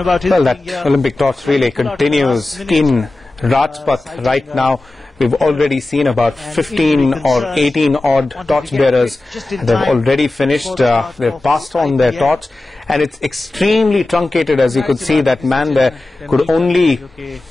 about his Well, that Olympic torch relay pulled out in the continues in Rajpath right now. We've already seen about 15 or 18 odd torch bearers that have already finished. Uh, they've passed on their torch and it's extremely truncated as you could see that man there could only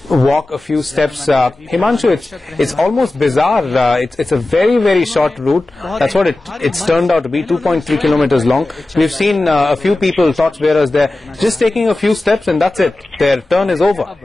walk a few steps. Uh, Himanshu, it's, it's almost bizarre. Uh, it's, it's a very, very short route. That's what it, it's turned out to be, 2.3 kilometers long. We've seen uh, a few people, torch bearers there, just taking a few steps and that's it. Their turn is over.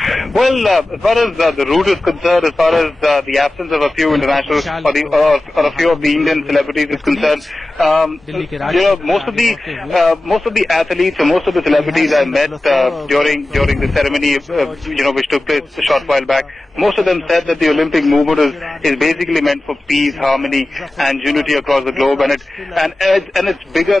Well, uh, as far as uh, the route is concerned, as far as uh, the absence of a few international or, the, or, or a few of the Indian celebrities is concerned, um, you know, most of the uh, most of the athletes and most of the celebrities I met uh, during during the ceremony, uh, you know, which took place a short while back, most of them said that the Olympic movement is, is basically meant for peace, harmony, and unity across the globe, and it and it's, and it's bigger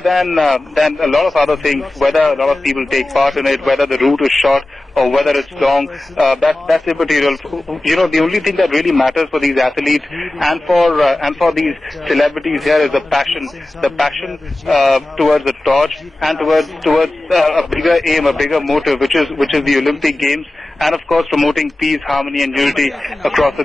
than uh, than a lot of other things. Whether a lot of people take part in it, whether the route is short or whether it's long, uh, that that's immaterial. You know, the only thing that really matters for these athletes and for uh, and for these celebrities here is the passion, the passion uh, towards the torch and towards towards uh, a bigger aim, a bigger motive, which is which is the Olympic Games, and of course promoting peace, harmony, and unity across the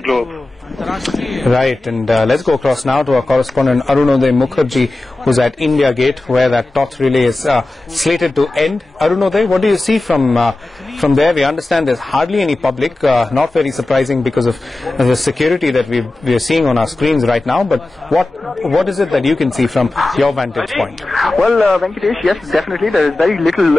globe. Right, and uh, let's go across now to our correspondent Arunoday Mukherjee, who's at India Gate, where that torch relay is uh, slated to end. Arunoday, what do you see from uh, from there? We understand there's hardly any public, uh, not very surprising because of the security that we we are seeing on our screens right now. But what what is it that you can see from your vantage point? Well, uh, Venkatesh, yes, definitely. There is very little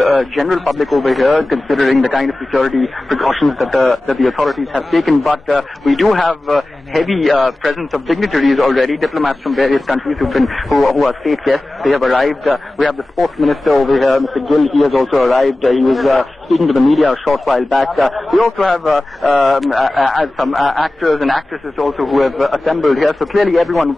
uh, general public over here, considering the kind of security precautions that the that the authorities have taken. But uh, we do have heavy uh, presence of dignitaries already, diplomats from various countries who've been who, who are state guests. They have arrived. Uh, we have the sports minister over here, Mr. Gill. He has also arrived. Uh, he was uh, speaking to the media a short while back. Uh, we also have uh, um, some actors and actresses also who have assembled here. So clearly, everyone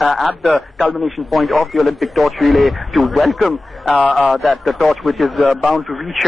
at the culmination point of the Olympic torch relay to welcome that the torch, which is bound to reach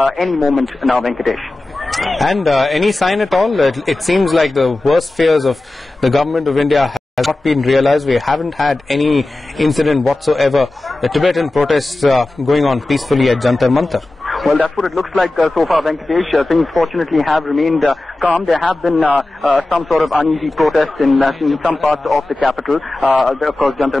any moment now, Venkatesh. And uh, any sign at all? It, it seems like the worst fears of the government of India has not been realized. We haven't had any incident whatsoever. The Tibetan protests uh, going on peacefully at Jantar Mantar. Well, that's what it looks like uh, so far, Venkatesh. Uh, things fortunately have remained uh, calm. There have been uh, uh, some sort of uneasy protests in, uh, in some parts of the capital. Uh, of course, Jantar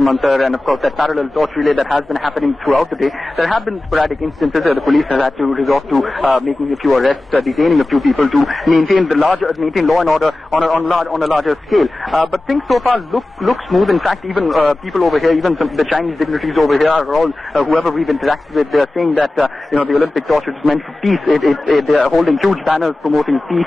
Mantar and, of course, that parallel torch relay that has been happening throughout the day. There have been sporadic instances where the police has had to resort to uh, making a few arrests, uh, detaining a few people to maintain the larger, maintain law and order on a, on, large, on a larger scale. But things so far look look smooth. In fact, even people over here, even some, the Chinese dignitaries over here, are all whoever we've interacted with, they're saying that you know the Olympic torch is meant for peace. It, it, it, they are holding huge banners promoting peace.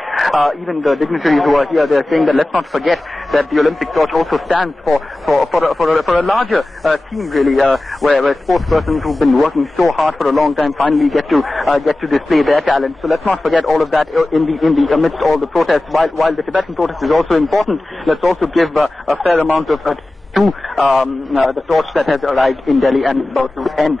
Uh, even the dignitaries who are here, they're saying that let's not forget that the Olympic torch also stands for for for a, for a, for a larger uh, team, really, uh, where, where sports persons who've been working so hard for a long time finally get to uh, get to display their talent. So let's not forget all of that in the in the amidst all the protests. While while the Tibetan protest is also important, let's also give uh, a fair amount of uh, to um, uh, the torch that has arrived in Delhi and about to end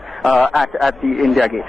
uh, at, at the India Gate.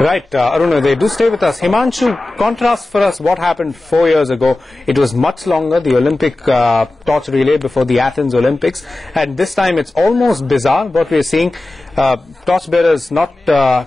Right, uh, Aruna, they do stay with us. Himanshu, contrast for us what happened four years ago. It was much longer, the Olympic uh, torch relay before the Athens Olympics. And this time it's almost bizarre what we're seeing. Uh, torch bearers not uh,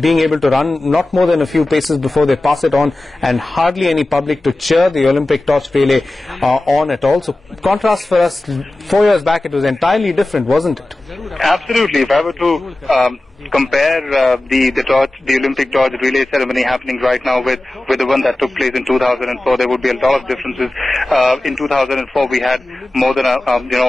being able to run not more than a few paces before they pass it on and hardly any public to cheer the Olympic torch relay on at all. So contrast for us, four years back it was entirely different, wasn't it? Absolutely. If I were to um, compare uh, the the torch, the Olympic torch relay ceremony happening right now with with the one that took place in 2004, there would be a lot of differences. Uh, in 2004, we had more than a, um, you know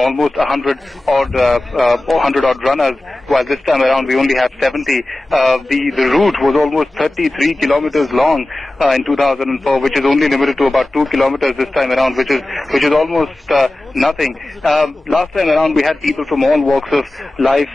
almost 100 odd uh, uh, 100 odd runners, while this time around we only have 70. Uh, the the route was almost 33 kilometers long uh, in 2004, which is only limited to about two kilometers this time around, which is which is almost uh, nothing. Um, last time around, we had people from all walks of life,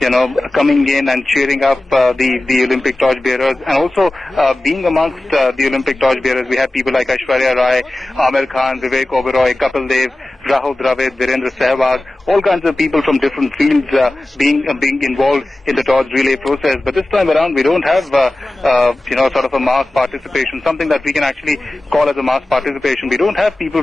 you know, coming in and cheering up uh, the the Olympic torch bearers, and also uh, being amongst uh, the Olympic torch bearers, we have people like Aishwarya Rai, Aamir Khan, Vivek Oberoi, Kapil Dev, Rahul Dravid, Virendra Sehwag, all kinds of people from different fields uh, being uh, being involved in the torch relay process. But this time around, we don't have uh, you know sort of a mass participation, something that we can actually call as a mass participation. We don't have people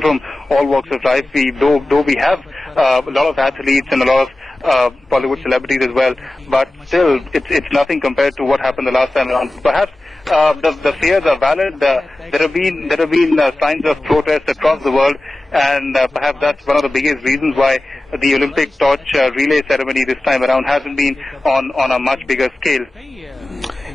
from all walks of life. We though though we have uh, a lot of athletes and a lot of uh, Bollywood celebrities as well, but still, it's it's nothing compared to what happened the last time around. Perhaps uh, the, the fears are valid. There have been there have been uh, signs of protest across the world, and uh, perhaps that's one of the biggest reasons why the Olympic torch uh, relay ceremony this time around hasn't been on on a much bigger scale.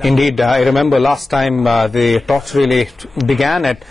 Indeed, I remember last time uh, the torch relay began at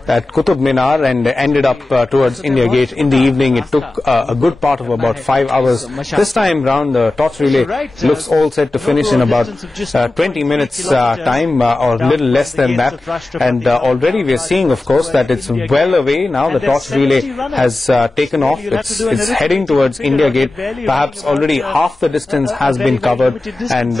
at Qutub Minar and ended up uh, towards India Gate in the evening. It took uh, a good part of about five hours. This time round, the torch relay looks all set to finish in about uh, 20 minutes uh, time uh, or a little less than that. And uh, already we are seeing, of course, that it's well away now. The torch relay has uh, taken off. It's, it's heading towards India Gate. Perhaps already half the distance has been covered and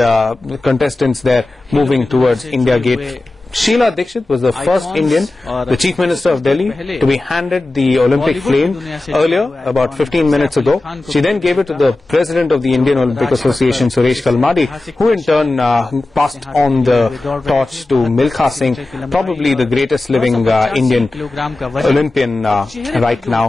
uh, the contestants there moving towards India Gate. Sheila Dikshit was the first Indian, the Chief Minister of Delhi, to be handed the Olympic flame earlier, about 15 minutes ago. She then gave it to the President of the Indian Olympic Association, Suresh Kalmadi, who in turn uh, passed on the torch to Milkha Singh, probably the greatest living uh, Indian Olympian uh, right now.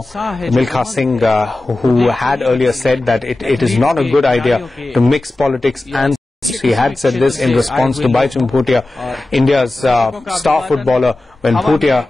Milkha Singh, uh, who had earlier said that it, it is not a good idea to mix politics and he had said this in response to Baichung Bhutia, India's uh, star footballer, when Bhutia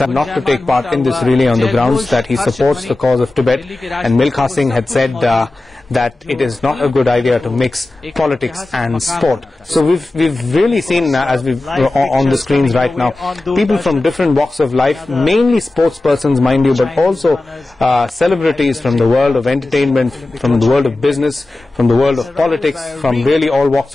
not to take part in this relay on the grounds that he supports the cause of Tibet. And Milkha Singh had said uh, that it is not a good idea to mix politics and sport. So we've we've really seen, uh, as we've uh, on the screens right now, people from different walks of life, mainly sports persons, mind you, but also uh, celebrities from the world of entertainment, from the world of business, from the world of politics, from really all walks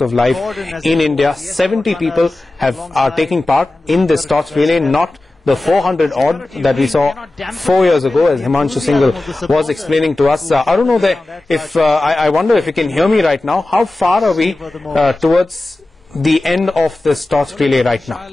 of life in India. 70 people have are taking part in this torch relay, not the 400 odd that we saw four years ago, as Himanshu Singhal was explaining to us. Uh, I don't know that if uh, I, I wonder if you can hear me right now. How far are we uh, towards the end of this torch relay right now?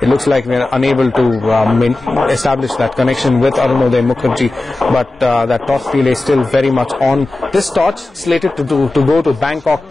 It looks like we are unable to main, establish that connection with Arunodaya Mukherjee, but uh, that torch relay is still very much on. This torch slated to, do, to go to Bangkok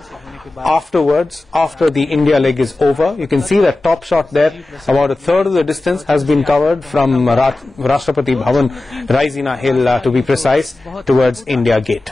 afterwards, after the India leg is over. You can see that top shot there, about a third of the distance has been covered from Rashtrapati Bhavan, Raisina Hill uh, to be precise, towards India Gate.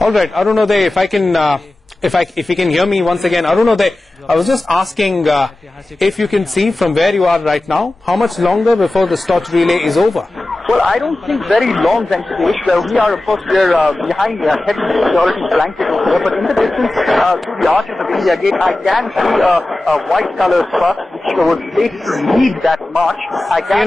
All right, Arunoday, if I can... Uh, if I, if you can hear me once again, Arunoday, I was just asking uh, if you can see from where you are right now, how much longer before the start relay is over? Well, I don't think very long, Venkatesh. Well, we are, of course, we're uh, behind a heavy security blanket over there, but in the distance, uh, through the arches of India Gate, I can see a, a white-colored bus which was slated to lead that march. I can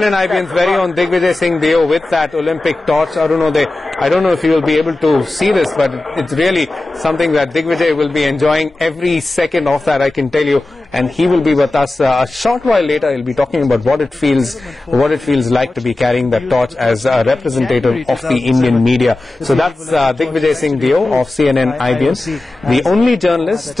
CNN IBN's very own Digvijay Singh Deo with that Olympic torch. Arunodaya, I don't know if you will be able to see this, but it's really something that Digvijay will be enjoying every second of that, I can tell you. And he will be with us uh, a short while later. He'll be talking about what it feels, what it feels like to be carrying that torch as a representative of the Indian media. So that's uh, Digvijay Singh Deo of CNN IBN, the only journalist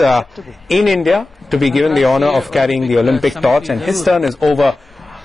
uh, in India to be given the honor of carrying the Olympic torch, and his turn is over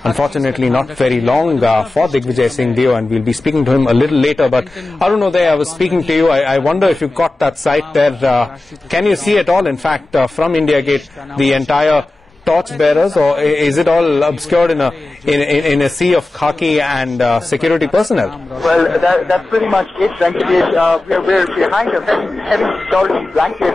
Unfortunately, not very long uh, for Digvijay Singh Deo, and we'll be speaking to him a little later. But Arunodaya, I was speaking to you. I, I wonder if you got that sight there. Uh, can you see at all, in fact, uh, from India Gate, the entire torch bearers, or is it all obscured in a in, in, in a sea of khaki and uh, security personnel? Well, that, that's pretty much it, Venkatesh. Uh, we're, we're behind a heavy, heavy security blanket.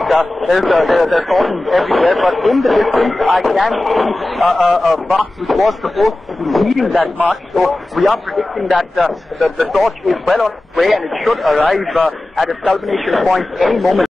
Uh, there's, uh, there, there's cordons everywhere, but in the distance, I can see uh, a, a bus which was supposed to be leading that march. So we are predicting that uh, the, the torch is well on its way and it should arrive uh, at its culmination point any moment.